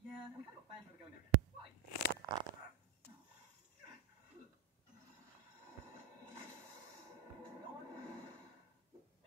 Yeah, we kind of got bad for going there. Why?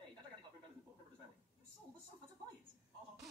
Hey, that guy got better than Paul Rivers' family. You sold the sofa to buy it. Oh, who